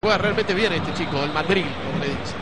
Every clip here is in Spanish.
Juega realmente bien este chico, el Madrid, como le dicen.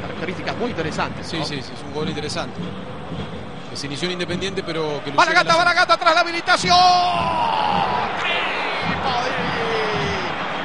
Características muy interesantes. Sí, ¿no? sí, sí, es un gol interesante. Que se inició en Independiente, pero que Va la gata, va la gata tras la habilitación.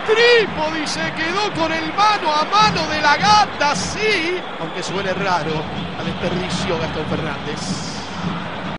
Trípodi. Trípodi se quedó con el mano a mano de la gata, sí. Aunque suene raro al desperdicio Gastón Fernández.